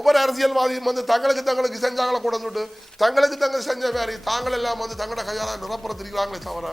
ஒவ்வொரு அரசியல்வாதியும் வந்து தங்களுக்கு தங்களுக்கு செஞ்சாங்கள கொண்டு தங்களுக்கு தங்கள் செஞ்ச மாதிரி தாங்கள் எல்லாம் வந்து தங்களோட கையால நிரப்புறத்திருக்கிறாங்களே தவிர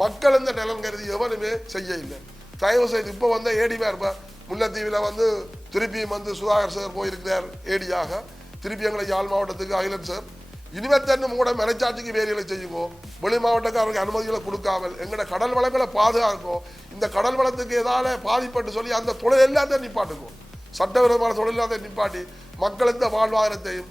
மக்கள் இந்த நிலம் கருதி எவனுமே செய்ய இல்லை தயவு செய்து இப்போ வந்து ஏடிமா இருப்ப முல்லைத்தீவில் வந்து திருப்பியும் வந்து சுதாகர் சார் போயிருக்கிறார் ஏடியாக திருப்பி எங்களை யாழ் மாவட்டத்துக்கு அகிலன் சார் இனிமேத்தன்னு கூட மனச்சாட்சிக்கு வேலைகளை செய்யுங்கோ. வெளி மாவட்டக்காரருக்கு அனுமதிகளை கொடுக்காமல் எங்களோட கடல் வளங்களை பாதுகாக்கும் இந்த கடல் வளத்துக்கு எதால பாதிப்பட்டு சொல்லி அந்த தொழில் எல்லாத்தையும் நிப்பாட்டுக்கும் சட்டவிரோதமான தொழில் நிப்பாட்டி மக்கள் இந்த வாழ்வாதாரத்தையும்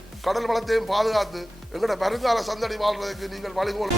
கடல் வளத்தையும் பாதுகாத்து எங்களோட வருங்கால சந்தடி வாழ்றதுக்கு நீங்கள் வழிகோல்.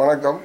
வணக்கம்.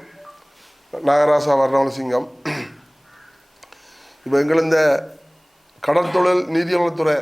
நாகராசா வர்ணவனசிங்கம். இப்போ எங்கள் இந்த கடற்தொழில் நீதிவளத்துறை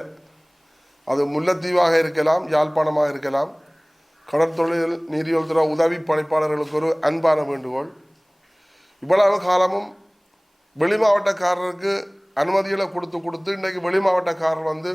அது முல்லைத்தீவாக இருக்கலாம் யாழ்ப்பாணமாக இருக்கலாம். கடற்தொழில் நீதிவளத்துறை உதவி பணிப்பாளர்களுக்கு ஒரு அன்பான வேண்டுகோள். இவ்வளவு காலமும் வெளி மாவட்டக்காரருக்கு அனுமதிகளை கொடுத்து கொடுத்து இன்றைக்கு வெளி மாவட்டக்காரர் வந்து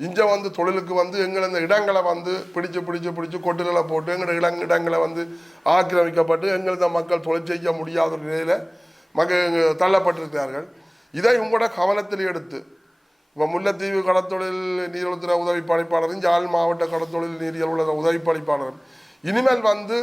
இங்கே வந்து தொழிலுக்கு வந்து எங்களை இந்த இடங்களை வந்து பிடிச்சு பிடிச்சு பிடிச்சு கொட்டுகளை போட்டு எங்களோட இடம் இடங்களை வந்து ஆக்கிரமிக்கப்பட்டு எங்கள் இந்த மக்கள் தொழில் செய்ய முடியாத ஒரு நிலையில் மக்கள் தள்ளப்பட்டிருக்கிறார்கள். இதை உங்களோட கவனத்தில் எடுத்து இப்போ முல்லைத்தீவு கடத்தொழில் நீர்வளத்துறை உதவி பணிப்பாளரும் யாழ் மாவட்ட கடத்தொழில் நீரியல் உதவி பணிப்பாளரும் இனிமேல் வந்து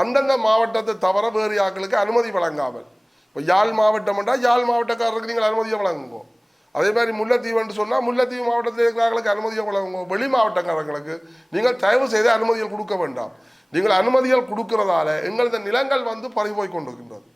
அந்தந்த மாவட்டத்தை தவிர வேறு யாக்களுக்கு அனுமதி வழங்காமல். இப்போ யாழ் மாவட்டம் என்றால் யாழ் மாவட்டக்காரருக்கு நீங்கள் அனுமதியை வழங்குவோம் அதே மாதிரி முல்லைத்தீவுன்னு சொன்னால் முல்லைத்தீவு மாவட்டத்தில் இருக்கிறவர்களுக்கு அனுமதியை வழங்குங்க. வெளி மாவட்டக்காரங்களுக்கு நீங்கள் தயவு செய்து அனுமதிகள் கொடுக்க வேண்டாம். நீங்கள் அனுமதிகள் கொடுக்கறதால எங்களது நிலங்கள் வந்து பறிபோய் கொண்டிருக்கின்றது.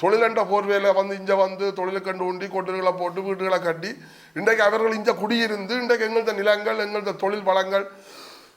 தொழிலண்ட போர்வையில் வந்து இங்கே வந்து தொழிலுக்கண்டு உண்டி கொட்டுகளை போட்டு வீடுகளை கட்டி இன்றைக்கு அவர்கள் இங்கே குடியிருந்து இன்றைக்கு எங்களது நிலங்கள் எங்களது தொழில் வளங்கள்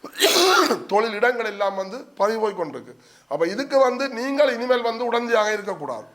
தொழில் இடங்கள் எல்லாம் வந்து பறி போய் கொண்டிருக்கு அப்போ இதுக்கு வந்து நீங்கள் இனிமேல் வந்து உடந்தையாக இருக்கக்கூடாது.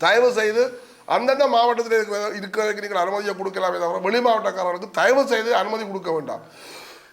தயவு செய்து அந்தந்த மாவட்டத்தில் இருக்கிற இருக்கிறதுக்கு நீங்கள் அனுமதியை கொடுக்கலாமே தவிர வெளி மாவட்டக்காரர்களுக்கு தயவு செய்து அனுமதி கொடுக்க வேண்டாம்.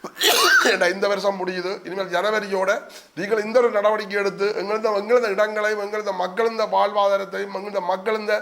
ஏண்டா இந்த வருஷம் முடியுது. இனிமேல் ஜனவரியோட நீங்கள் இந்த ஒரு நடவடிக்கை எடுத்து எங்களது எங்களது இடங்களையும் எங்களது மக்களிந்த வாழ்வாதாரத்தையும் எங்களது மக்களிந்த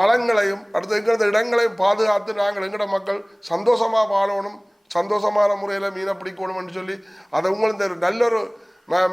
பலங்களையும் அடுத்து எங்களது இடங்களையும் பாதுகாத்து நாங்கள் எங்களோட மக்கள் சந்தோஷமாக வாழணும். சந்தோஷமான முறையில் மீனை பிடிக்கணும்னு சொல்லி அதை உங்களுக்கு ஒரு நல்ல ஒரு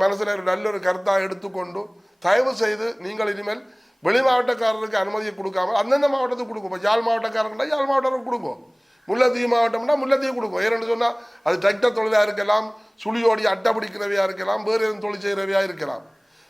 மனசில் ஒரு நல்ல ஒரு கருத்தாக எடுத்துக்கொண்டு தயவு செய்து நீங்கள் இனிமேல் வெளி மாவட்டக்காரருக்கு அனுமதியை கொடுக்காம அந்தந்த மாவட்டத்துக்கு கொடுக்கும் இப்போ யாழ் மாவட்டக்காரங்கன்னா யாழ் மாவட்டத்துக்கு கொடுக்கும் முல்லைத்தீவு மாவட்டம்னா முல்லைத்தீவு கொடுக்கும் ஏன்னு சொன்னால் அது டிராக்டர் தொழிலாக இருக்கலாம் சுழியோடி அட்டை பிடிக்கிறவையாக இருக்கலாம் வேறு எதுவும் தொழில் செய்கிறவையாக இருக்கலாம்.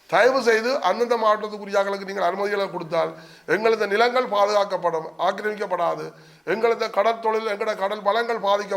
தயவு செய்து அந்தந்த மாவட்டத்துக்குரியாக்களுக்கு நீங்கள் அனுமதிகளை கொடுத்தால் எங்களது நிலங்கள் பாதுகாக்கப்படும் ஆக்கிரமிக்கப்படாது. எங்களது கடல் தொழில் எங்களோட கடல் வளங்கள் பாதிக்க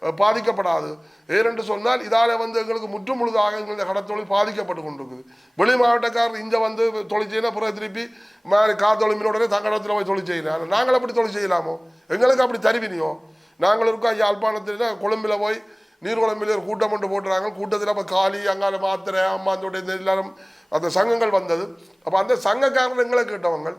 பாதிக்கப்படாது. ஏனென்று சொன்னால் இதால் வந்து எங்களுக்கு முற்று முழுதாக எங்களது கடற்தொழில் பாதிக்கப்பட்டு கொண்டிருக்குது. வெளி மாவட்டக்காரர் இங்கே வந்து தொழில் செய்யணும் பிறகு திருப்பி மா- காத்தொழில் தங்கடத்தில் போய் தொழில் செய்யலாம் நாங்கள் அப்படி தொழில் செய்யலாமோ? எங்களுக்கு அப்படி தருவினியோ? நாங்கள் இருக்கோம் யாழ்ப்பாணத்தில் கொழும்பில் போய் நீர்குழம்பில் ஒரு கூட்டம் ஒன்று போட்டுறாங்க. கூட்டத்தில் அப்போ காளி அங்கால மாத்திரை அம்மாந்தோடைய இந்த எல்லாரும் அந்த சங்கங்கள் வந்தது. அப்போ அந்த சங்கக்காரர் எங்களை கேட்டவங்க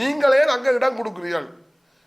நீங்களே அங்கே இடம் கொடுக்குறீர்கள்.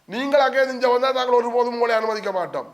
நீங்கள் அங்கே நெஞ்ச வந்தால் நாங்கள் ஒருபோதும் உங்களை அனுமதிக்க மாட்டோம்.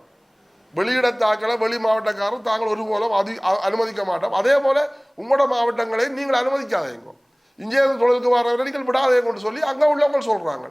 வெளியிடத்தாக்களை வெளி மாவட்டக்காரர் தாங்கள் ஒருபோதும் அது அனுமதிக்க மாட்டோம். அதே போல் உங்களோட மாவட்டங்களை நீங்கள் அனுமதிக்காதீங்க. இங்கே இருந்து தொழிலுக்கு வரவரை நீங்கள் விடாதேங்கன்னு சொல்லி அங்கே உள்ளவங்க சொல்கிறாங்க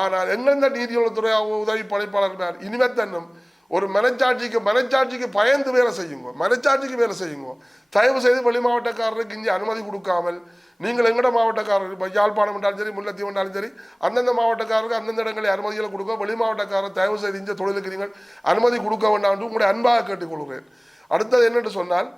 ஆனால் எங்கெந்த நீதியுளத்துறை உதவி பணிப்பாளர் இனிமே தன்னும் ஒரு மனச்சாட்சிக்கு மனச்சாட்சிக்கு பயந்து வேலை செய்யுங்க. மனச்சாட்சிக்கு வேலை செய்யுங்க. தயவு செய்து வெளி மாவட்டக்காரருக்கு இங்கே அனுமதி கொடுக்காமல் நீங்கள் எங்கட மாவட்டக்காரர் இப்போ யாழ்ப்பாணம் என்றாலும் சரி முல்லைத்தீவு என்றாலும் சரி அந்தந்த மாவட்டக்காரருக்கு அந்தந்த இடங்களில் அனுமதிகளை கொடுக்க வெளி மாவட்டக்காரர் தயவு செய்து இந்த தொழிலுக்கு நீங்கள் அனுமதி கொடுக்க வேண்டாம் என்று உங்களுடைய அன்பாக கேட்டுக்கொள்கிறேன். அடுத்தது என்னென்று சொன்னால்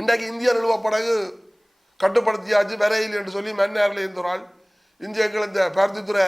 இன்றைக்கு இந்திய நிறுவப்படகு கட்டுப்படுத்தியாச்சு வரையில் என்று சொல்லி மன்னாரில் இருந்தோரால் இந்தியர்கள் இந்த பருத்தித்துறை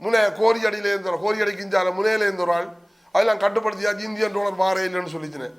முனை கோரியடியில் இருந்தோம் கோரியடிக்கு இஞ்சால முனையில் இருந்தோரால் அதெல்லாம் கட்டுப்படுத்தியாச்சு இந்தியன் டோலர் வாரையில்னு இல்லைன்னு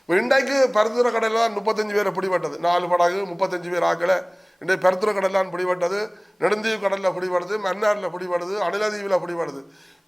இப்போ இன்றைக்கு பருத்துற கடையில் தான் முப்பத்தஞ்சு பேரை பிடிபட்டது. நாலு படகு முப்பத்தஞ்சு பேர் ஆக்கலை. இன்றைக்கு பருத்துற கடலாம் பிடிபட்டது. நெடுந்தீவு கடலில் பிடிபடுது மன்னாரில் பிடிபடுது அணிலதீவில் பிடிபடுது.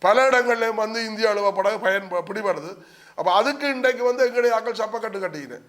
பல இடங்கள்லையும் வந்து இந்திய அலுவ படகு பயன் பிடிபடுது. அப்போ அதுக்கு இன்றைக்கு வந்து எங்களுடைய ஆக்கள் சப்பக்கட்டு கட்டிக்கினேன்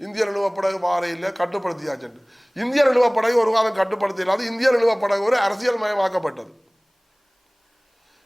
இந்திய நிலுவப்படகு வாரையில் கட்டுப்படுத்தியாச்சு இந்திய நிலுவப்படகு ஒரு காலம் கட்டுப்படுத்த இல்லாது இந்திய நிலுவப்படகு ஒரு அரசியல் மயமாக்கப்பட்டது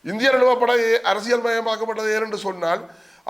இந்திய நிலுவப்படகு அரசியல் மயமாக்கப்பட்டது ஏனென்று சொன்னால்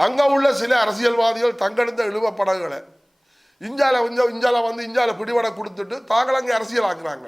அங்கே உள்ள சில அரசியல்வாதிகள் தங்கெடுத்த இழுவப்படகுகளை இஞ்சால கொஞ்சம் இஞ்சால வந்து இஞ்சால பிடிபட கொடுத்துட்டு தாங்கள் அங்கே அரசியலாக்குறாங்க.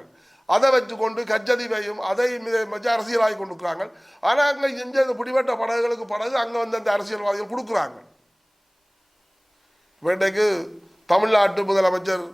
அதை வச்சுக்கொண்டு கச்சதீவையும் அதையும் இதை வச்சு அரசியலாகி கொண்டுக்கிறாங்க ஆனால் அங்கே இஞ்ச இந்த பிடிபட்ட படகுகளுக்கு படகு அங்கே வந்து அந்த அரசியல்வாதிகள் கொடுக்குறாங்க. இன்றைக்கு தமிழ்நாட்டு முதலமைச்சர்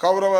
கௌரவ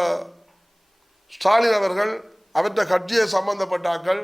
ஸ்டாலின் அவர்கள் அவற்றை கட்சியை சம்பந்தப்பட்டாக்கள்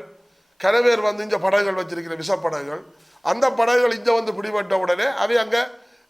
கரவேர் வந்து இங்கே படகுகள் வச்சிருக்கிற விசப்படகுகள் அந்த படகுகள் இங்கே வந்து பிடிபட்ட உடனே அவை அங்கே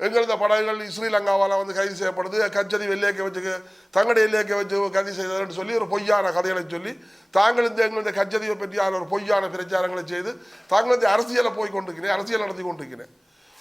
எங்களது படகுகள் ஸ்ரீலங்காவால் வந்து கைது செய்யப்படுது. கச்சரி வெள்ளையக்க வச்சு தங்கடி வெள்ளையக்க வச்சு கைது செய்ததுன்னு சொல்லி ஒரு பொய்யான கதைகளை சொல்லி தாங்கள் இந்த எங்களுடைய கச்சதியை பற்றியான ஒரு பொய்யான பிரச்சாரங்களை செய்து தாங்களது அரசியலை போய் கொண்டிருக்கிறேன் அரசியல் நடத்தி கொண்டிருக்கிறேன்.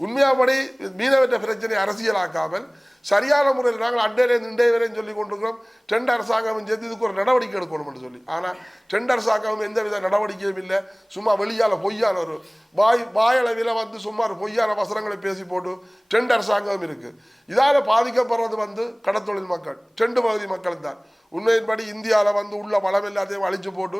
உண்மையாபடி மீனவற்ற பிரச்சனை அரசியலாக்காமல் சரியான முறையில் நாங்கள் அண்டையிலே இன்றைய வரையும் சொல்லி கொண்டிருக்கிறோம். டெண்ட் அரசாங்கம் சேர்த்து இதுக்கு ஒரு நடவடிக்கை எடுக்கணும்னு சொல்லி. ஆனால் டெண்ட் எந்த எந்தவித நடவடிக்கையும் இல்லை. சும்மா வெளியால் பொய்யான ஒரு வாய் வாயளவில் வந்து சும்மா ஒரு பொய்யான வசனங்களை பேசி போட்டு டெண்ட் அரசாங்கம் இருக்குது இதால் பாதிக்கப்படுறது வந்து கடத்தொழில் மக்கள். டெண்டு பகுதி மக்கள் தான். உண்மையின்படி இந்தியாவில் வந்து உள்ள வளம் எல்லாத்தையும் அழிச்சு போட்டு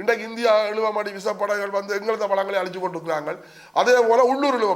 இன்றைக்கு இந்தியா இழுவமடி விசப்படகுகள் வந்து எங்களது வளங்களை அழிச்சு கொண்டிருக்கிறாங்க. அதே போல் உள்ளூர் இழுவ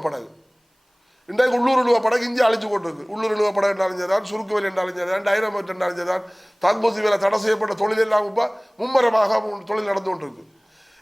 இன்றைக்கு உள்ளூர் இழுவ படகு இஞ்சி அழிச்சு கொண்டிருக்கு உள்ளூர் இழுவ படகு என்றாலும் சரிதான் சுருக்கு வேலை என்றாலும் சரிதான் டைனமேட் என்றாலும் சரிதான் தாக்குபூசி வேலை தடை செய்யப்பட்ட தொழில் எல்லாம் இப்போ மும்மரமாக தொழில் நடந்து கொண்டிருக்கு.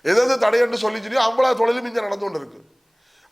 எதாவது தடை என்று சொல்லி சொல்லி அவ்வளோ தொழிலும் இங்கே நடந்து கொண்டிருக்கு.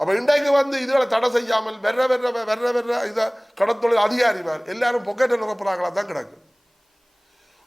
அப்போ இன்றைக்கு வந்து இதுகளை தடை செய்யாமல் வெற வெற வெற வெற இதை கடத்தொழில் அதிகாரிமார் எல்லாரும் பொக்கெட்டை நிரப்புறாங்களா தான் கிடக்கு.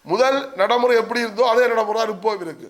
முதல் நடைமுறை எப்படி இருந்தோ அதே நடைமுறை இப்போ இப்போவும் இருக்கு.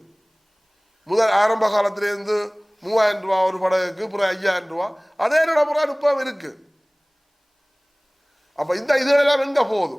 முதல் ஆரம்ப காலத்திலேருந்து மூவாயிரம் ரூபா ஒரு படகுக்கு அப்புறம் ஐயாயிரம் ரூபா. அதே நடைமுறை தான் இப்போவும் இருக்கு. அப்ப இந்த இதுகளெல்லாம் எங்க போகுது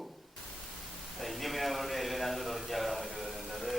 இந்திய மீனவர்களுடைய எல்லையிலிருந்து தொடர்ச்சியாக அமைத்து வருகின்றது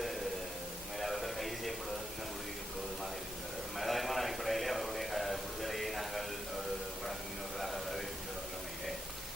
மேலாளர்கள் கைது செய்யப்படுவதற்கு இன்னும் விடுவிக்கப்படுவதுமாக இருக்கின்றது மேலாண்மையான அடிப்படையிலே அவருடைய க- விடுதலையை நாங்கள் ஒரு வடக்கு மீனவர்களாக வரவேற்கின்ற வகையிலே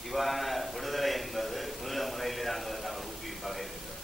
இவ்வாறான விடுதலை என்பது மீள முறையிலே தாண்டுவதற்கான ஊக்குவிப்பாக இருக்கின்றது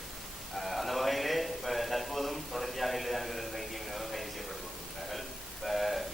அஹ் அந்த வகையிலே இப்ப தற்போதும் தொடர்ச்சியாக எல்லைதான்கள் என்ற இந்திய மீனவர்கள் கைது செய்யப்பட்டு கொண்டிருக்கிறார்கள் இப்ப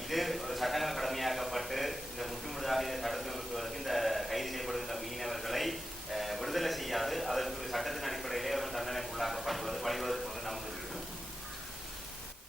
இது ஒரு சட்டங்கள் கடமையாக்கப்பட்டு இந்த முற்றுமுழுதாக இதை தடுத்து நிறுத்துவதற்கு இந்த கைது செய்யப்படுகின்ற மீனவர்களை அஹ், விடுதலை செய்யாது அதற்கு ஒரு சட்டத்தின் அடிப்படையிலே அவர்கள் தண்டனைக்கு உள்ளாக்கப்படுவது வழிவதற்கு வந்து நம்புகிறோம்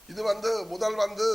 இது வந்து முதல் வந்து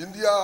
இந்தியா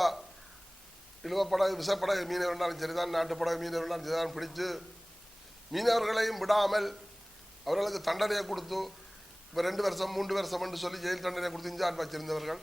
இழுவப்படகு விசப்படகு மீனவர்னாலும் சரிதான் நாட்டுப்படகு மீனவர்னாலும் சரிதான் பிடித்து மீனவர்களையும் விடாமல் அவர்களுக்கு தண்டனையை கொடுத்து இப்போ ரெண்டு வருஷம் மூன்று வருஷம் என்று சொல்லி ஜெயில் தண்டனை கொடுத்து இஞ்சான் வச்சிருந்தவர்கள்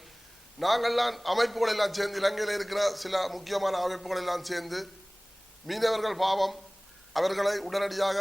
நாங்கள்லாம் அமைப்புகள் எல்லாம் சேர்ந்து இலங்கையில் இருக்கிற சில முக்கியமான அமைப்புகள் எல்லாம் சேர்ந்து மீனவர்கள் பாவம் அவர்களை உடனடியாக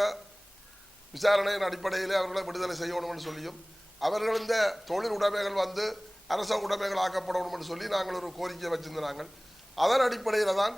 விசாரணையின் அடிப்படையிலே அவர்களை விடுதலை செய்யணும்னு சொல்லியும் அவர்கள் இந்த தொழில் உடைமைகள் வந்து அரச உடைமைகள் ஆக்கப்படணும்னு சொல்லி நாங்கள் ஒரு கோரிக்கை வச்சுருந்தாங்க அதன் அடிப்படையில் தான்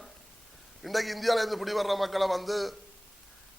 இன்றைக்கு இந்தியாவிலேருந்து பிடி வர்ற மக்களை வந்து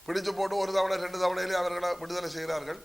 பிடிச்சு போட்டு ஒரு தவணை ரெண்டு தவணையிலே அவர்களை விடுதலை செய்கிறார்கள்.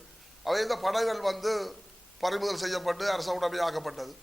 அவை இந்த படங்கள் வந்து பறிமுதல் செய்யப்பட்டு அரச உடைமை ஆக்கப்பட்டது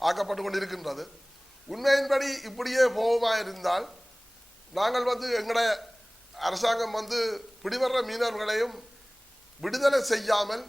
ஆக்கப்பட்டு கொண்டு இருக்கின்றது உண்மையின்படி இப்படியே போகுமா இருந்தால் நாங்கள் வந்து எங்களுடைய அரசாங்கம் வந்து பிடிவர்ற மீனவர்களையும் விடுதலை செய்யாமல்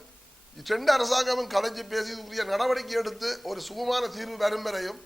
ரெண்டு அரசாங்கமும் கலைஞ்சு பேசி உரிய நடவடிக்கை எடுத்து ஒரு சுகமான தீர்வு வரும் வரையும்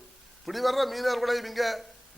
பிடிவர்ற மீனவர்களையும் இங்கே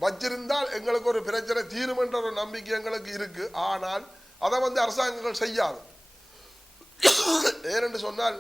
வச்சிருந்தால் எங்களுக்கு ஒரு பிரச்சனை தீரும் என்ற ஒரு நம்பிக்கை எங்களுக்கு இருக்கு. ஆனால் அதை வந்து அரசாங்கங்கள் செய்யாது. ஏனென்று சொன்னால்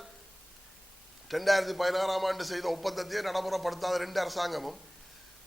ரெண்டாயிரத்தி பதினாறாம் ஆண்டு செய்த ஒப்பந்தத்தையே நடைமுறைப்படுத்தாத ரெண்டு அரசாங்கமும்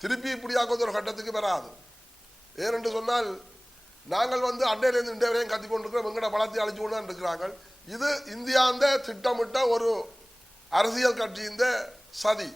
திருப்பி இப்படியாக ஒரு கட்டத்துக்கு வராது. ஏனென்று சொன்னால் நாங்கள் வந்து அண்டையிலேருந்து இன்றைய வரையும் கத்தி கொண்டிருக்கிறோம் எங்கட பலத்தை அழிச்சு கொண்டு தான் இருக்கிறாங்க இது இந்தியாந்த திட்டமிட்ட ஒரு அரசியல் கட்சியின் சதி.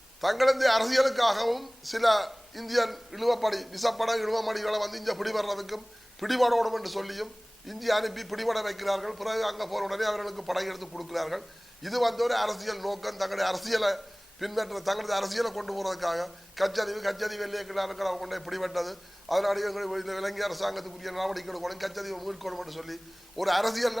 தங்களது அரசியலுக்காகவும் சில இந்தியன் இழுவப்படி விசப்பட இழுவமடிகளை வந்து இங்கே பிடிபடுறதுக்கும் பிடிபடணும் என்று சொல்லியும் இந்திய அனுப்பி பிடிபட வைக்கிறார்கள். பிறகு அங்கே போற உடனே அவர்களுக்கு படை எடுத்து கொடுக்கிறார்கள். இது வந்து ஒரு அரசியல் நோக்கம். தங்களுடைய அரசியலை பின்பற்ற தங்களது அரசியலை கொண்டு போகிறதுக்காக கச்சதீவு கச்சதீவு வெள்ளையக்கிழார்கள் அவங்க கொண்டே பிடிபட்டது. அதனால எங்கள் இலங்கை அரசாங்கத்துக்குரிய நடவடிக்கை எடுக்கணும் கச்சதீவை மீட்கணும் என்று சொல்லி ஒரு அரசியல்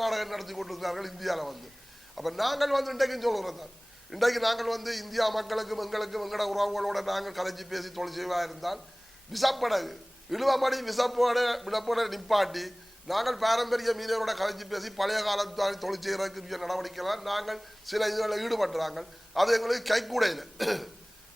நாடகம் நடத்தி கொண்டிருக்கிறார்கள் இந்தியாவில் வந்து. அப்போ நாங்கள் வந்து இன்றைக்கும் சொல்கிறோம் தான் இன்றைக்கு நாங்கள் வந்து இந்தியா மக்களுக்கும் எங்களுக்கும் எங்களோட உறவுகளோட நாங்கள் கலைச்சி பேசி தொழில் செய்வதாக இருந்தால் விசப்படகு. இழுவமடி விசப்போட விடப்போட நிப்பாட்டி நாங்கள் பாரம்பரிய மீனவரோட கலைச்சி பேசி பழைய காலத்து தொழில் செய்கிறதுக்கு நடவடிக்கைலாம் நாங்கள் சில இதுகளில் ஈடுபட்டுறாங்க. அது எங்களுக்கு கைக்கூடையில்.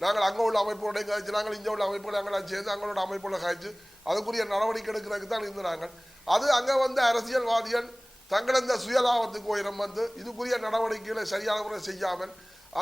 நாங்கள் அங்கே உள்ள அமைப்போட கழிச்சு நாங்கள் இங்கே உள்ள அமைப்போட நாங்கள் சேர்ந்து அங்களோட அமைப்போட கழிச்சு அதுக்குரிய நடவடிக்கை எடுக்கிறதுக்கு தான் இருந்தாங்க அது அங்கே வந்த அரசியல்வாதிகள் தங்கள் இந்த சுயலாபத்துக்கு உயரம் வந்து இதுக்குரிய நடவடிக்கைகளை சரியான முறை செய்யாமல்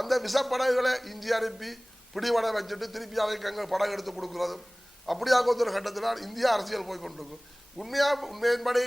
அந்த விசப்படகுகளை இந்திய அனுப்பி பிடிபட வச்சுட்டு திருப்பி அவைக்கு அங்கே படகு எடுத்து கொடுக்குறதும் அப்படியாக ஒரு கட்டத்தினால் இந்தியா அரசியல் போய் கொண்டிருக்கும். உண்மையாக உண்மையின்படி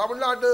தமிழ்நாட்டு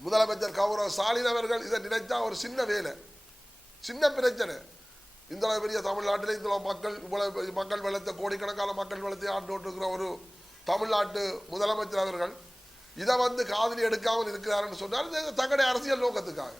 முதலமைச்சர் கௌரவ ஸ்டாலின் அவர்கள் இதை நினைச்சா ஒரு சின்ன வேலை. சின்ன பிரச்சனை. இந்த பெரிய தமிழ்நாட்டில் இந்த மக்கள் இவ்வளவு மக்கள் வெள்ளத்தை கோடிக்கணக்கான மக்கள் வெள்ளத்தை ஆண்டு ஒரு தமிழ்நாட்டு முதலமைச்சர் அவர்கள் இதை வந்து காதலி எடுக்காமல் இருக்கிறாருன்னு சொன்னால் இது தங்களுடைய அரசியல் நோக்கத்துக்காக.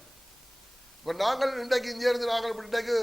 இப்போ நாங்கள் இன்றைக்கு இங்கே இருந்து நாங்கள் இன்றைக்கு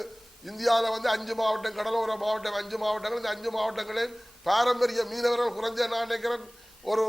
இந்தியாவில் வந்து அஞ்சு மாவட்டம் கடலோர மாவட்டம் அஞ்சு மாவட்டங்கள். இந்த அஞ்சு மாவட்டங்களில் பாரம்பரிய மீனவர்கள் குறைஞ்ச நான் நினைக்கிறேன். ஒரு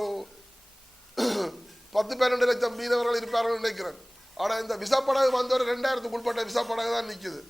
பத்து பன்னெண்டு லட்சம் மீனவர்கள் இருப்பார்கள் நினைக்கிறேன். ஆனால் இந்த விசப்படகு வந்த ஒரு ரெண்டாயிரத்துக்கு உட்பட்ட விசப்படகு தான் நிற்குது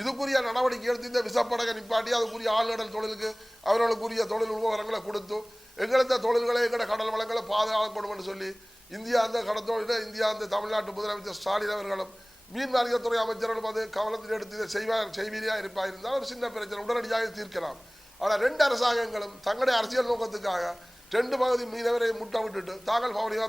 இதுக்குரிய நடவடிக்கை எடுத்து இந்த விசப்படகை நிப்பாட்டி அதுக்குரிய ஆளுநர் தொழிலுக்கு அவர்களுக்குரிய தொழில் உபகரங்களை கொடுத்து எங்களத்த தொழில்களை எங்களோட கடல் வளங்களை பாதுகாக்கப்படும் என்று சொல்லி இந்தியா அந்த கடத்தொழில இந்தியா அந்த தமிழ்நாட்டு முதலமைச்சர் ஸ்டாலின் அவர்களும் மீன் வாரியத்துறை அமைச்சர்களும் அது கவனத்தில் எடுத்து இதை செய்வார் செய்வீரியாக இருப்பா இருந்தால் ஒரு சின்ன பிரச்சனை உடனடியாக தீர்க்கலாம். ஆனால் ரெண்டு அரசாங்கங்களும் தங்களுடைய அரசியல் நோக்கத்துக்காக ரெண்டு பகுதி மீனவரை முட்டை விட்டுட்டு தாங்கள் பவனியாக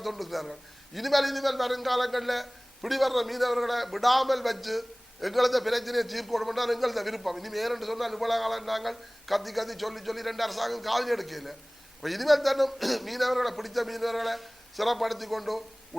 தொண்டுக்கிறார்கள் இனிமேல் இனிமேல் வருங்காலங்களில் பிடிவர்ற மீனவர்களை விடாமல் வச்சு எங்களது பிரச்சனையை தீர்க்கணும் என்றால் எங்களது விருப்பம். இனிமேல் என்று சொன்னால் இவ்வளவு காலம் நாங்கள் கத்தி கத்தி சொல்லி சொல்லி ரெண்டு அரசாங்கம் கால் எடுக்கல. இப்போ இனிமேல் தன்னும் மீனவர்களை பிடித்த மீனவர்களை சிறப்படுத்தி கொண்டு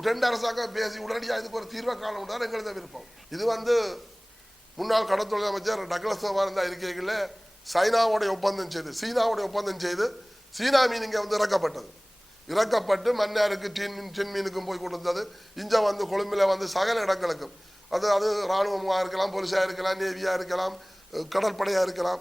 ரெண்டு அரசாங்கம் பேசி உடனடியாக இதுக்கு ஒரு தீர்வை காலம் தான் எங்களது விருப்பம். இது வந்து முன்னாள் கடற்தொழில் அமைச்சர் டக்ளஸ் இருந்தா இருக்கைகளில் சைனாவுடைய ஒப்பந்தம் செய்து சீனாவுடைய ஒப்பந்தம் செய்து சீனா மீன் இங்கே வந்து இறக்கப்பட்டது. இறக்கப்பட்டு மன்னாருக்கு டீன் மீன் மீனுக்கும் போய் கொடுத்தது இஞ்ச வந்து கொழும்பில் வந்து சகல இடங்களுக்கும். அது அது இராணுவமாக இருக்கலாம் போலீஸாக இருக்கலாம் நேவியாக இருக்கலாம் கடற்படையாக இருக்கலாம்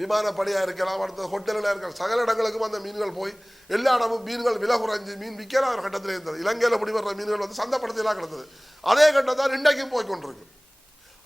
விமானப்படையாக இருக்கலாம் அடுத்த ஹோட்டலில் இருக்கலாம். சகல இடங்களுக்கும் அந்த மீன்கள் போய் எல்லா இடமும் மீன்கள் விலை குறைஞ்சி மீன் விற்கிற ஒரு கட்டத்தில் இருந்தது. இலங்கையில் பிடிபடுற மீன்கள் வந்து சந்தைப்படுத்தலாம் கிடந்தது. அதே கட்டம் தான் இன்றைக்கும் போய் கொண்டிருக்கு.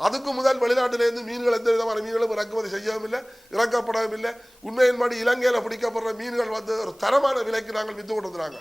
அதுக்கு முதல் வெளிநாட்டிலேருந்து மீன்கள் எந்த விதமான மீன்களும் இறக்குமதி செய்யவும் இல்லை இறக்கப்படவும் இல்லை உண்மையின்படி இலங்கையில் பிடிக்கப்படுற மீன்கள் வந்து ஒரு தரமான விலைக்கு நாங்கள் வித்து கொடுத்துறாங்க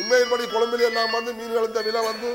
உண்மையின்படி கொழும்பில் எல்லாம் வந்து மீன்கள் இந்த விலை வந்து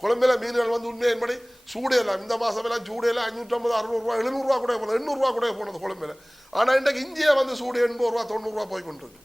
கொழும்பில் மீன்கள் வந்து உண்மையின்படி சூடு எல்லாம் இந்த மாதம் எல்லாம் சூடையில் அஞ்சூற்றம்பது அறுநூறுவா எழுநூறுவா கூட போனது எண்ணூறுரூவா கூட போனது கொழும்பில். ஆனால் இன்றைக்கு இந்தியா வந்து சூடு எண்பது ரூபா தொண்ணூறுரூவா போய் கொண்டிருக்கு.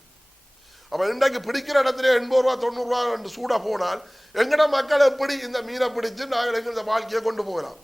அப்போ இன்றைக்கு பிடிக்கிற இடத்துல எண்பது ரூபா தொண்ணூறுரூவா ரெண்டு சூடாக போனால் எங்கட மக்கள் எப்படி இந்த மீனை பிடிச்சு நாங்கள் எங்கள் இந்த வாழ்க்கையை கொண்டு போகலாம்?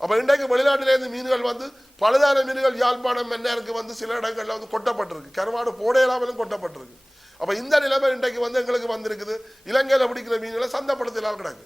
அப்போ இன்றைக்கு வெளிநாட்டிலேருந்து மீன்கள் வந்து பழுதான மீன்கள் யாழ்ப்பாணம் மன்னாருக்கு வந்து சில இடங்களில் வந்து கொட்டப்பட்டிருக்கு. கருவாடு போட இல்லாமலும் கொட்டப்பட்டிருக்கு. அப்போ இந்த நிலைமை இன்றைக்கு வந்து எங்களுக்கு வந்திருக்குது. இலங்கையில் பிடிக்கிற மீன்களை சந்தப்படுத்தலாம் கிடக்கு.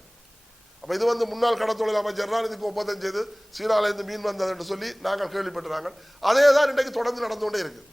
அப்போ இது வந்து முன்னாள் கடத்தொழில் அமைச்சர் தான் இதுக்கு ஒப்பந்தம் செய்து சீனாலேருந்து மீன் வந்தது என்று சொல்லி நாங்கள் கேள்விப்பட்டுறாங்க அதே தான் இன்றைக்கு தொடர்ந்து நடந்து கொண்டே இருக்குது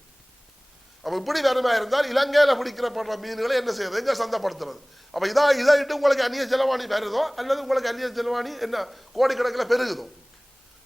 அப்போ இப்படி வருமா இருந்தால் இலங்கையில் பிடிக்கிறப்படுற மீன்களை என்ன செய்யறது எங்கே சந்தைப்படுத்துறது. அப்போ இதா இதை இட்டு உங்களுக்கு அந்நிய செலவாணி வருதோ அல்லது உங்களுக்கு அந்நிய செலவாணி என்ன கோடிக்கணக்கில் பெருகுதோ?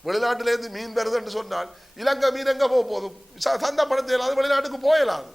வெளிநாட்டிலேருந்து மீன் வருதுன்னு சொன்னால் இலங்கை மீன் எங்கே போக போதும் ச- சந்தைப்படுத்த இயலாது வெளிநாட்டுக்கு போயிடாது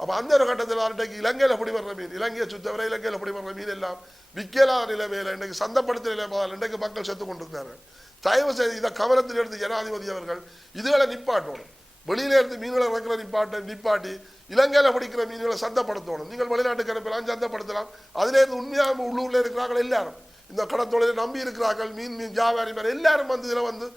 அப்போ அந்த ஒரு கட்டத்தில் இன்றைக்கு இலங்கையில் பிடி வர்ற மீன் இலங்கையை சுத்தவரை இலங்கையில் பிடி வர்ற மீன் எல்லாம் விற்கலாத நிலைமையில் இன்றைக்கு சந்தப்படுத்த நிலைமையால் இன்றைக்கு மக்கள் செத்து கொண்டிருக்கிறார்கள். தயவு செய்து இதை கவனத்தில் எடுத்து ஜனாதிபதி அவர்கள் இதுகளை நிப்பாட்டணும். வெளியில இருந்து மீன்களை இறக்குற நிப்பாட்ட நிப்பாட்டி இலங்கையில் பிடிக்கிற மீன்களை சந்தைப்படுத்தணும். நீங்கள் வெளிநாட்டுக்கு அனுப்பலாம் சந்தைப்படுத்தலாம் அதிலே இருந்து உண்மையாக உள்ளூரில் இருக்கிறார்கள் எல்லாரும். இந்த கடத்தொழிலை நம்பி இருக்கிறார்கள் மீன் மீன் வியாபாரி மேலே எல்லாரும் வந்து இதில் வந்து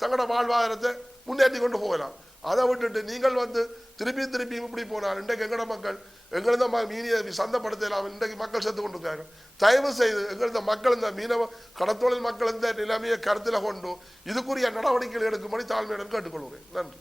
தங்களோட வாழ்வாதாரத்தை முன்னேற்றி கொண்டு போகலாம். அதை விட்டுட்டு நீங்கள் வந்து திருப்பி திருப்பி இப்படி போனால் இன்றைக்கு எங்களோட மக்கள் எங்களது மீனியை சந்தப்படுத்தலாம் இன்றைக்கு மக்கள் செத்து கொண்டிருக்காங்க தயவு செய்து எங்களது மக்கள் இந்த மீனவ கடத்தொழில் மக்கள் இந்த நிலைமையை கருத்தில் கொண்டு இதுக்குரிய நடவடிக்கைகள் எடுக்கும்படி தாழ்மையுடன் கேட்டுக்கொள்கிறேன். நன்றி.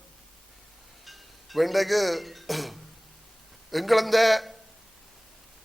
இன்றைக்கு எங்களந்த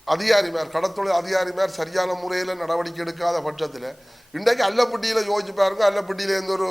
அதிகாரிமார் கடத்தொழில் அதிகாரிமார் சரியான முறையில் நடவடிக்கை எடுக்காத பட்சத்தில் இன்றைக்கு அல்லப்பட்டியில் யோசிச்சு பாருங்க அல்லப்பட்டியில் எந்த ஒரு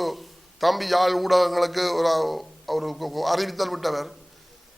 தம்பி யாழ் ஊடகங்களுக்கு ஒரு ஒரு அறிவித்தல் விட்டவர்.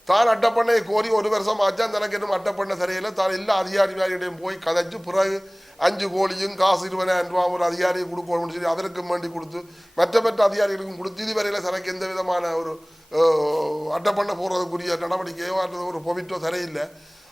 தான் அட்டப்பண்ணையை கோரி ஒரு வருஷம் ஆச்சா தனக்கு இன்னும் அட்டப்பண்ணை சரியில்லை. தான் எல்லா அதிகாரிமாரிடையும் போய் கதைச்சு பிறகு அஞ்சு கோழியும் காசு இருபதாயிரம் ரூபா ஒரு அதிகாரியை கொடுக்கணும்னு சொல்லி அதற்கும் வேண்டி கொடுத்து மற்ற மற்ற அதிகாரிகளுக்கும் கொடுத்து இதுவரையில் தனக்கு எந்த விதமான ஒரு அட்டப்பண்ணை போடுறதுக்குரிய நடவடிக்கையோ அல்லது ஒரு பொவிட்டோ சரியில்லை.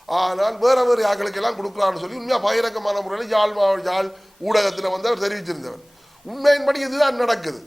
ஆனால் வேற வேறு யாக்களுக்கெல்லாம் கொடுக்குறான்னு சொல்லி உண்மையாக பகிரங்கமான முறையில் யாழ் மாவ- யாழ் ஊடகத்தில் வந்து அவர் தெரிவிச்சிருந்தவர். உண்மையின்படி இதுதான் நடக்குது.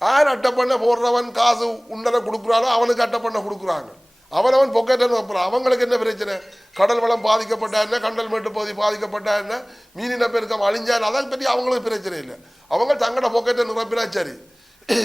யார் அட்டப்பண்ணை போடுறவன் காசு உண்டனை கொடுக்குறானோ அவனுக்கு அட்டப்பண்ணை கொடுக்குறாங்க. அவனவன் பொக்கெட்டை வைப்பான் அவங்களுக்கு என்ன பிரச்சனை? கடல் வளம் பாதிக்கப்பட்டா என்ன? கண்டல் மேட்டு பகுதி பாதிக்கப்பட்டா என்ன? மீனின பெருக்கம் அழிஞ்சா அதை பற்றி அவங்களுக்கு பிரச்சனை இல்லை. அவங்க தங்களோட பொக்கெட்டை நிரப்பினா சரி.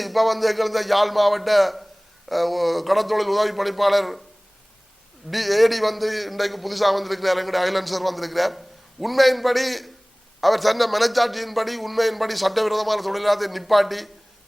இப்போ வந்து எங்களுக்கு யாழ் மாவட்ட கடத்தொழில் கடற்தொழில் உதவி பணிப்பாளர் டி ஏடி வந்து இன்றைக்கு புதுசாக வந்திருக்கிறார் எங்களுடைய ஐலன்சர் வந்திருக்கிறார். உண்மையின்படி அவர் தன்னை மனச்சாட்சியின்படி உண்மையின்படி சட்டவிரோதமான தொழிலாளத்தை நிப்பாட்டி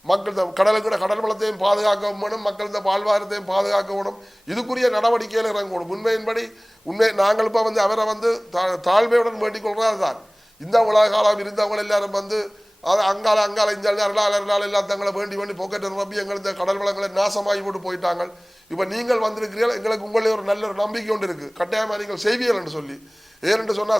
மக்கள் இந்த கூட கடல் வளத்தையும் பாதுகாக்க வேணும் மக்கள் இந்த பாதுகாக்க வேணும். இதுக்குரிய நடவடிக்கையில் இறங்கணும். உண்மையின்படி உண்மை நாங்கள் இப்போ வந்து அவரை வந்து தா- தாழ்மையுடன் வேண்டிக் கொள்றது தான் இந்த உலக காலம் இருந்தவங்க எல்லாரும் வந்து அது அங்கால அங்கால இந்த அரலால் அரலால் எல்லாம் தங்களை வேண்டி வேண்டி பொக்கெட்டை ரப்பி எங்கள் இந்த கடல் வளங்களை நாசமாகி போட்டு போயிட்டாங்க இப்போ நீங்கள் வந்திருக்கிறீர்கள் எங்களுக்கு உங்களே ஒரு நல்ல ஒரு நம்பிக்கை ஒன்று இருக்குது கட்டாயமாக நீங்கள் செய்வீர்கள் என்று சொல்லி. ஏனென்று சொன்னால்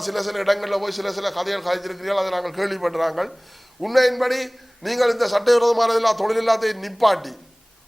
சில சில இடங்களில் போய் சில சில கதைகள் கதைச்சிருக்கிறீர்கள் அதை நாங்கள் கேள்விப்படுறாங்க உண்மையின்படி நீங்கள் இந்த சட்டவிரோதமான எல்லா தொழில் எல்லாத்தையும் நிப்பாட்டி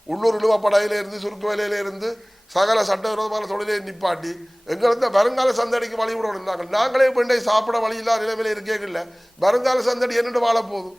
உள்ளூர் இழுவப்படையில இருந்து சுருக்கு வேலையில இருந்து சகல சட்டவிரோதமான தொழிலை நிப்பாட்டி எங்களுக்கு வருங்கால சந்தடிக்கு வழி விடணும் நாங்கள் நாங்களே பெண்ணை சாப்பிட வழி இல்லாத நிலைமையில இருக்கேங்கல்ல. வருங்கால சந்தடி என்னென்று வாழ போதும்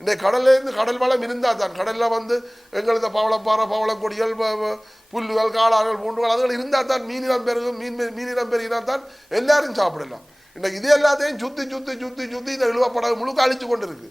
இன்றைக்கு கடல்லேருந்து கடல் வளம் இருந்தால் தான். கடலில் வந்து எங்களது பவளப்பாறை பவளக்கொடிகள் புல்லுகள் காளான்கள் பூண்டுகள் அதுகள் இருந்தால் தான் மீனிடம் பெருகும் மீன் மீனிடம் பெருகினா தான் எல்லாரும் சாப்பிடலாம். இன்றைக்கு இது எல்லாத்தையும் சுற்றி சுற்றி சுற்றி சுற்றி இந்த இழுவப்படகு முழுக்க அழிச்சு கொண்டு இருக்குது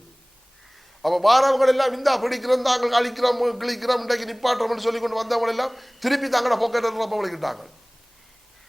அப்போ மாணவர்கள் எல்லாம் இந்தா பிடிக்கிறோம் தாங்கள் அழிக்கிறோம் கிழிக்கிறோம் இன்றைக்கு நிப்பாட்டுறோம்னு சொல்லி கொண்டு வந்தவங்க எல்லாம் திருப்பி தங்களோட பொக்கெட்டை ரொம்ப வலிக்கிட்டாங்க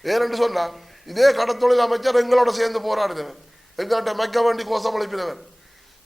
ஏனென்று சொன்னால் இதே கடத்தொழில் அமைச்சர் எங்களோட சேர்ந்து போராடினவன் எங்கள்கிட்ட மெக்க வேண்டி கோஷம் அளிப்பினவர்.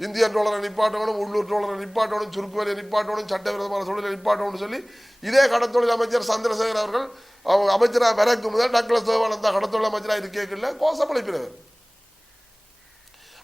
இந்தியன் டோலரை நிப்பாட்டணும் உள்ளூர் டோலரை நிப்பாட்டணும் சுருக்கு வேலையை நிப்பாட்டணும் சட்டவிரோதமான தொழிலை நிப்பாட்டணும்னு சொல்லி இதே கடத்தொழில் அமைச்சர் சந்திரசேகர் அவர்கள் அவங்க அமைச்சராக விறக்கும் முதல் டக்ளஸ் தேவானந்தா கடத்தொழில் அமைச்சராக இருக்கேக்கில்ல கோஷம் அளிப்பினவர்.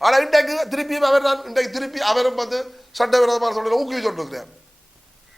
ஆனால் இன்றைக்கு திருப்பியும் அவர் தான் இன்றைக்கு திருப்பி அவரும் வந்து சட்டவிரோதமான ஊக்குவி சொல்லிருக்கிறார்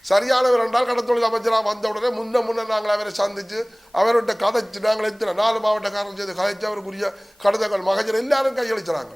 சரியானவர் என்றால் கடத்தொழில் அமைச்சராக வந்த உடனே முன்ன முன்ன நாங்கள் அவரை சந்தித்து அவர்கிட்ட கதைச்சு நாங்கள் எத்தனை நாலு மாவட்டக்காரன் செய்து கதைச்சு அவருக்குரிய கடிதங்கள் மகஜர் எல்லாரும் கையளிச்சாங்க.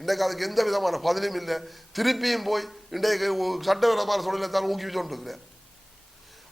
இன்றைக்கு அதுக்கு எந்த விதமான பதிலும் இல்லை. திருப்பியும் போய் இன்றைக்கு சட்டவிரோதமான சூழலை தான் ஊக்குவிச்சுட்டு இருக்கிறேன்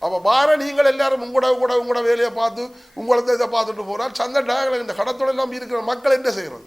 அப்போ மாற நீங்கள் எல்லாரும் உங்களோட கூட உங்களோட வேலையை பார்த்து உங்களது இதை பார்த்துட்டு போனால் சந்த நாங்கள் இந்த கடத்தொழில் நம்பி இருக்கிற மக்கள் என்ன செய்கிறது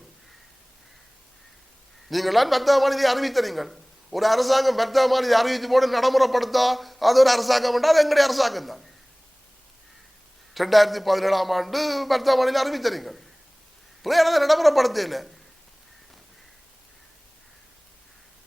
நீங்களாம் மருத்துவ மாநிலத்தை அறிவித்த நீங்கள். ஒரு அரசாங்கம் மருத்துவ மாநிலத்தை அறிவித்து போட்டு நடைமுறைப்படுத்தா அது ஒரு அரசாங்கம் என்றால் அது எங்களுடைய அரசாங்கம் தான். ரெண்டாயிரத்தி பதினேழாம் ஆண்டு மருத்துவ மாநிலம் அறிவித்த நீங்கள். பிரேரணை நடைமுறைப்படுத்தல. இல்லை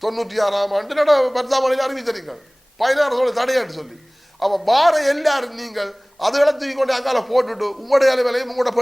தொண்ணூற்றி ஆறாம் ஆண்டு நட மருத்துவ மாநிலம் அறிவித்த நீங்கள். பதினாறு சொல்லி தடையாட்டு சொல்லி. அப்போ பார எல்லாரும் நீங்கள் அதுகளை தூக்கி கொண்டு அங்கால போட்டுட்டு உங்களுடைய வேலையும் உங்களோட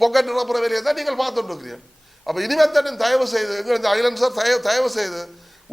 பொக்கெட் நிரப்புற வேலையை தான் நீங்கள் பார்த்துட்டு இருக்கிறீர்கள். அப்போ இனிமேல் தான் தயவு செய்து எங்கள் இந்த ஐலண்ட் சார் தயவு தயவு செய்து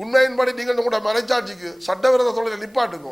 உண்மையின்படி நீங்கள் உங்களோட மனச்சாட்சிக்கு சட்டவிரோத தொழிலை நிப்பாட்டுங்க.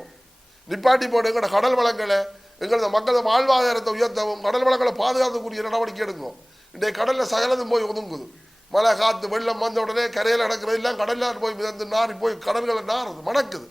நிப்பாட்டி போட்டு எங்களோட கடல் வளங்களை எங்களது மக்களது வாழ்வாதாரத்தை உயர்த்தவும் கடல் வளங்களை பாதுகாக்கக்கூடிய நடவடிக்கை எடுக்கும் இன்றைய கடலில் சகலதும் போய் ஒதுங்குது. மழை காற்று வெள்ளம் வந்த உடனே கரையில் நடக்கிறது எல்லாம் கடலில் போய் மிதந்து நாரி போய் கடல்களை நாறுது மணக்குது.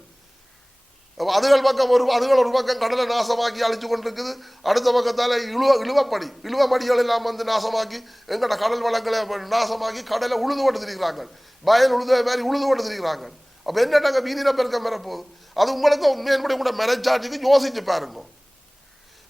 அதுகள் பக்கம் ஒரு அதுகள் ஒரு பக்கம் கடலை நாசமாக்கி அழிச்சு கொண்டிருக்குது. அடுத்த பக்கத்தால் இழுவ இழுவப்படி இழுவப்படிகள் எல்லாம் வந்து நாசமாக்கி எங்கட கடல் வளங்களை நாசமாக்கி கடலை உழுது கொண்டு திரிக்கிறாங்க வயல் உழுது மாதிரி உழுது கொண்டு திரிகிறாங்க அப்போ என்னட்டாங்க மீனின பெருக்கம் வரப்போகுது? அது உங்களுக்கு உண்மையின்படி கூட மெனச்சாட்சிக்கு யோசிச்சு பாருங்க.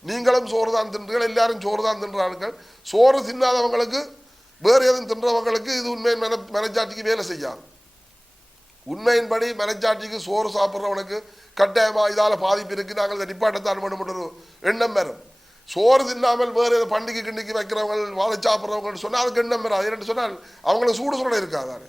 நீங்களும் சோறு தான் தின்றீர்கள் எல்லாரும் சோறு தான் தின்றார்கள். சோறு தின்னாதவங்களுக்கு வேறு எதுவும் தின்றவங்களுக்கு இது உண்மையின் மென மெனச்சாட்சிக்கு வேலை செய்யாது. உண்மையின்படி மனச்சாட்சிக்கு சோறு சாப்பிட்றவனுக்கு கட்டாயமாக இதால் பாதிப்பு இருக்குது நாங்கள் இதை நிப்பாட்டத்தான் வேண்டும் எண்ணம் வரும் சோறு தின்னாமல் வேறு ஏதோ பண்டிகை கிண்டிக்கு வைக்கிறவங்க வாழை சாப்பிட்றவங்கன்னு சொன்னால் அதுக்கு எண்ணம் வரும் அது என்னன்னு சொன்னால் அவங்களுக்கு சூடு சூட இருக்காதானே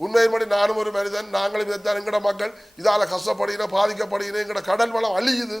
உண்மையின்படி நானும் ஒரு மனிதன் நாங்களும் இதைத்தான் எங்கட மக்கள் இதால் கஷ்டப்படுகிறோம் பாதிக்கப்படுகிறோம் எங்கட கடல் வளம் அழியுது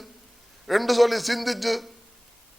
என்று சொல்லி சிந்திச்சு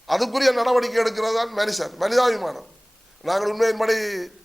அதுக்குரிய நடவடிக்கை எடுக்கிறது தான் மனுஷன் மனிதாபிமானம். நாங்கள் உண்மையின்படி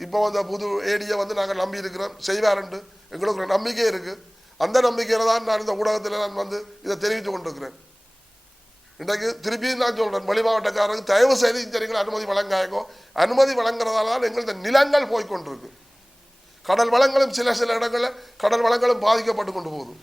இப்போ வந்த புது ஏடியை வந்து நாங்கள் நம்பி இருக்கிறோம் செய்வாருண்டு. எங்களுக்கு ஒரு நம்பிக்கை இருக்குது அந்த நம்பிக்கையில் தான் நான் இந்த ஊடகத்தில் நான் வந்து இதை தெரிவித்து கொண்டிருக்கிறேன். இன்றைக்கு திருப்பியும் நான் சொல்கிறேன் வெளி மாவட்டக்காரருக்கு தயவு செய்து சரிங்கள் அனுமதி வழங்காயங்கோ அனுமதி வழங்குறதால தான் எங்களது நிலங்கள் போய்கொண்டிருக்கு கடல் வளங்களும் சில சில இடங்களில் கடல் வளங்களும் பாதிக்கப்பட்டு கொண்டு போகுது.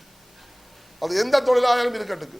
அது எந்த தொழிலாளர்களும் இருக்கட்டுக்கு.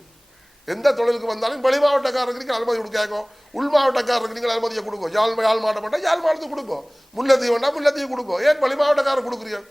எந்த தொழிலுக்கு வந்தாலும் வெளி மாவட்டக்காரருக்கு நீங்கள் அனுமதி கொடுக்காங்க உள் மாவட்டக்காரருக்கு நீங்கள் அனுமதியை கொடுக்கும் யாழ் யாழ் மாவட்டம் யாழ் மாவட்டத்துக்கு கொடுக்கும் முல்லத்தீவு வேண்டாம் முல்லத்தீவு கொடுக்கும் ஏன் வெளி மாவட்டக்காரர் கொடுக்குறீங்க?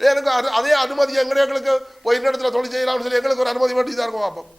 எனக்கு அது அதே அனுமதி எங்களை எங்களுக்கு போய் இடத்துல தொழில் செய்யலாம்னு சொல்லி எங்களுக்கு ஒரு அனுமதி வேண்டி தான் இருக்கும் பார்ப்போம்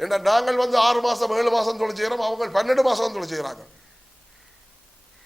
ஏன்னா நாங்கள் வந்து ஆறு மாதம் ஏழு மாதம் தொழில் செய்கிறோம் அவங்க பன்னெண்டு மாதம் தொழில் செய்கிறாங்க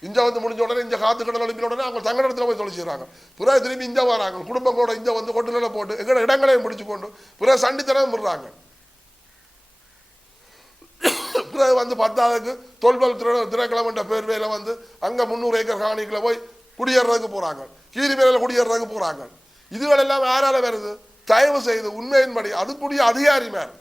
இந்தியா வந்து முடிஞ்ச உடனே இந்த காத்து கடல் அனுப்பின உடனே அவங்க தங்க இடத்துல போய் தொழில் செய்கிறாங்க பிறகு திரும்பி இந்தியா வராங்க. குடும்பங்களோட இங்கே வந்து கொட்டுல போட்டு எங்களோட இடங்களையும் முடிச்சு கொண்டு பிறகு சண்டித்தனம் விடுறாங்க. பிறகு வந்து பத்தாவதுக்கு தொல்பல் திரு திரைக்கிழமைன்ற பேர்வையில் வந்து அங்கே முந்நூறு ஏக்கர் காணிக்கில் போய் குடியேறதுக்கு போகிறாங்க கீரிமேல குடியேறதுக்கு போகிறாங்க இதுகளெல்லாம் யாரால வருது? தயவு செய்து உண்மையின்படி அதுக்குரிய அதிகாரிமார்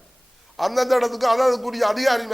அந்தந்த இடத்துக்கு அது அதுக்குரிய அதிகாரி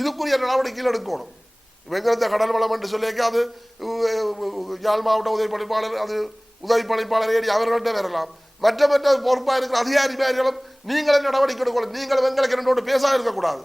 இதுக்குரிய நடவடிக்கைகள் எடுக்கணும். வெங்கலத்த கடல் வளம் என்று சொல்லியிருக்க அது யாழ் மாவட்ட உதவி பணிப்பாளர் அது உதவி பணிப்பாளர் ஏறி அவர்கள்ட்ட வரலாம். மற்ற மற்ற பொறுப்பாக இருக்கிற அதிகாரி மேலும் நீங்களே நடவடிக்கை எடுக்கணும். நீங்கள் எங்களுக்கு ரெண்டோடு பேசாக இருக்கக்கூடாது.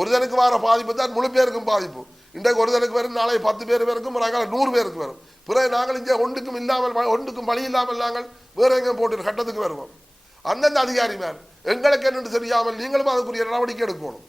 ஒருதனுக்கு வர பாதிப்பு தான் முழு பேருக்கும் பாதிப்பு. இன்றைக்கு ஒருதனுக்கு வரும் நாளை பத்து பேர் பேருக்கும் நாங்கள் நூறு பேருக்கு வரும். பிறகு நாங்கள் இங்கே ஒன்றுக்கும் இல்லாமல் ஒன்றுக்கும் வழி இல்லாமல் நாங்கள் வேற எங்கே போட்டு கட்டத்துக்கு வருவோம். அந்தந்த அதிகாரி மேல். எங்களுக்கு என்னென்று தெரியாமல் நீங்களும் அதுக்குரிய நடவடிக்கை எடுக்கணும்.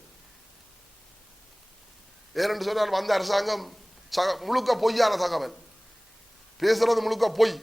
ஏனென்று சொன்னால் வந்த அரசாங்கம் சக முழுக்க பொய்யான தகவல். பேசுறது முழுக்க பொய்.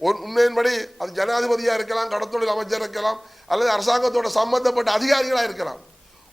உண்மையின்படி அது ஜனாதிபதியாக இருக்கலாம் கடத்தொழில் அமைச்சர் இருக்கலாம் அல்லது அரசாங்கத்தோட சம்பந்தப்பட்ட அதிகாரிகளாக இருக்கலாம்.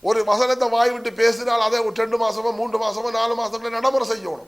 ஒரு வசனத்தை வாய் விட்டு பேசினால் அதை ஒரு ரெண்டு மாசமோ மூன்று மாசமோ நாலு மாசத்துல நடைமுறை செய்யணும்.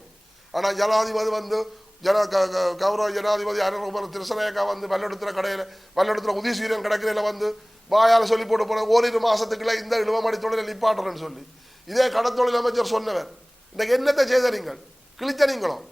ஆனால் ஜனாதிபதி வந்து ஜன க- க- கௌரவ ஜனாதிபதி அருணகுமார் திருசநாயக்கா வந்து வல்லெடுத்துற கடையில் வல்லெடுத்துற உதயசூரியன் கடற்கரையில் வந்து வாயால் சொல்லி போட்டு போன ஓரிரு மாசத்துக்குள்ள இந்த இழுவமடி தொழிலை நிப்பாட்டுறேன்னு சொல்லி. இதே கடத்தொழில் அமைச்சர் சொன்னவர். இன்றைக்கு என்னத்தை செய்த நீங்கள்? கிழித்த நீங்களும்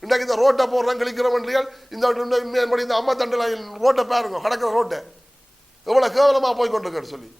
இன்றைக்கு இந்த ரோட்டை போடுறோம் கிழிக்கிறவன்றியால் இந்த இந்த அம்மா தண்டில் ரோட்டை பாருங்க கடக்கிற ரோட்டை. எவ்வளோ கேவலமாக போய் கொண்டிருக்கேன்னு சொல்லி.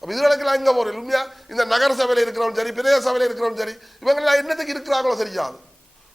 அப்போ இதுகளுக்கெல்லாம் இங்கே போகிறேன் உண்மையா? இந்த நகர சபையில் இருக்கிறவன் சரி பிரதேச சபையில் இருக்கிறவன் சரி இவங்கெல்லாம் என்னத்துக்கு இருக்கிறாங்களோ சரியாது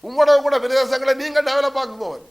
உங்களோட கூட பிரதேசங்களை நீங்கள் டெவலப் ஆக்குங்கவன்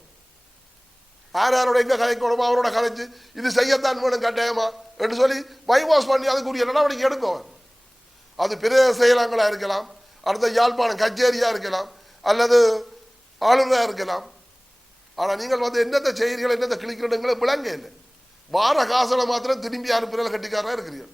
யார் யாரோட எங்கே கலைக்கணுமோ அவரோட கலைச்சு இது செய்யத்தான் வேணும் கட்டாயமா? என்று சொல்லி பைபாஸ் பண்ணி அதுக்குரிய நடவடிக்கை எடுக்கவன் அது பிரதேச செயலங்களாக இருக்கலாம் அடுத்த யாழ்ப்பாணம் கச்சேரியாக இருக்கலாம் அல்லது ஆளுநராக இருக்கலாம். ஆனால் நீங்கள் வந்து என்னத்தை செய்கிறீர்கள் என்னத்தை கிளிக்கிறீங்களோ விளங்க இல்லை. வார காசில் மாத்திரம் திரும்பி அனுப்புகிற கட்டிக்காரராக இருக்கிறீர்கள்.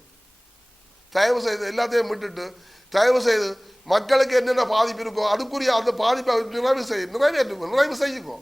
தயவு செய்து எல்லாத்தையும் விட்டுட்டு தயவு செய்து மக்களுக்கு என்னென்ன பாதிப்பு இருக்கோ அதுக்குரிய அந்த பாதிப்பை நிறைவு செய்ய நிறைவேற்றுங்க நிறைவு செய்யுங்க.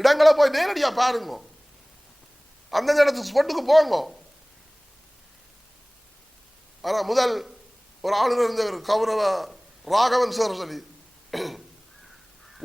இடங்களை போய் நேரடியாக பாருங்க. அந்தந்த இடத்துக்கு ஸ்பொட்டுக்கு போங்க. ஆனால் முதல் ஒரு ஆளுநர் இருந்தவர் கௌரவ ராகவன் சார் சொல்லி.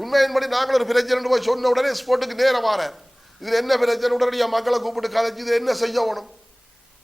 உண்மையின்படி நாங்கள் ஒரு பிரச்சனை போய் சொன்ன உடனே ஸ்போட்டுக்கு நேரம் வாரேன் இதில் என்ன பிரச்சனை? உடனடியாக மக்களை கூப்பிட்டு கதைச்சு இது என்ன செய்யணும்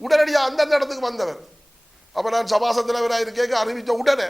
உடனடியாக அந்தந்த இடத்துக்கு வந்தவர். அப்போ நான் சபாச தலைவராக இருக்கேக்க அறிவித்த உடனே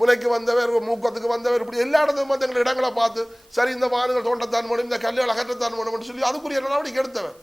முலைக்கு வந்தவர் மூக்கத்துக்கு வந்தவர் இப்படி எல்லா இடத்துக்கும் வந்து எங்கள் இடங்களை பார்த்து சரி இந்த மாடுகள் தோண்டத்தான் முடியும் இந்த கல்யாணம் அகற்றத்தான் முடியும்னு சொல்லி அதுக்குரிய நடவடிக்கை எடுத்தவர்.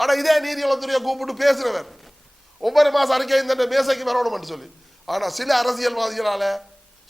ஆனால் இதே நீதிவளத்துறையை கூப்பிட்டு பேசுகிறவர் ஒவ்வொரு மாதம் அறிக்கை இந்த மேசைக்கு வரணும்னு சொல்லி. ஆனால் சில அரசியல்வாதிகளால்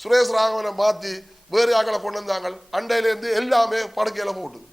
சுரேஷ் ராகவனை மாற்றி வேறு ஆக்களை கொண்டு வந்தாங்க. அண்டையிலேருந்து எல்லாமே படுக்கையில் போட்டுது.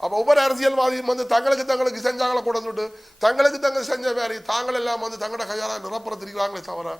அப்போ ஒவ்வொரு அரசியல்வாதியும் வந்து தங்களுக்கு தங்களுக்கு செஞ்சாங்களை கூட வந்துட்டு தங்களுக்கு தங்கள் செஞ்ச வேலை தாங்கள் எல்லாம் வந்து தங்களோட கையால் நிரப்புறத்திருக்கிறாங்களே தவிர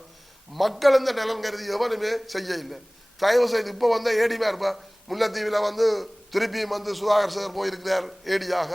மக்கள் இந்த நிலம் கருதி எவனுமே செய்ய இல்லை தயவு செய்து இப்போ வந்து ஏடிமா இருப்பேன் முல்லைத்தீவில் வந்து திருப்பியும் வந்து சுதாகர் சார் போயிருக்கிறார் ஏடியாக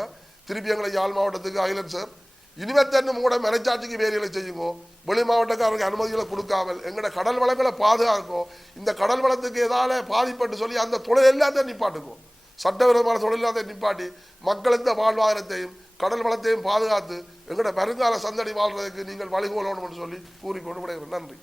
திருப்பி எங்களை யாழ் மாவட்டத்துக்கு அகிலன் சார். இனிமேத்தன்னு கூட மனச்சாட்சிக்கு வேலைகளை செய்யுங்கோ. வெளி மாவட்டக்காரருக்கு அனுமதிகளை கொடுக்காமல் எங்களோட கடல் வளங்களை பாதுகாக்கும் இந்த கடல் வளத்துக்கு எதால பாதிப்பட்டு சொல்லி அந்த தொழில் எல்லாத்தையும் நிப்பாட்டுக்கும் சட்டவிரோதமான தொழில் எல்லாத்தையும் நிப்பாட்டி மக்களுக்கு வாழ்வாதாரத்தையும் கடல் வளத்தையும் பாதுகாத்து எங்களோட வருங்கால சந்தடி வாழ்றதுக்கு நீங்கள் வழிகோலணும்னு சொல்லி கூறிக்கொண்டு விடைகிறேன் நன்றி.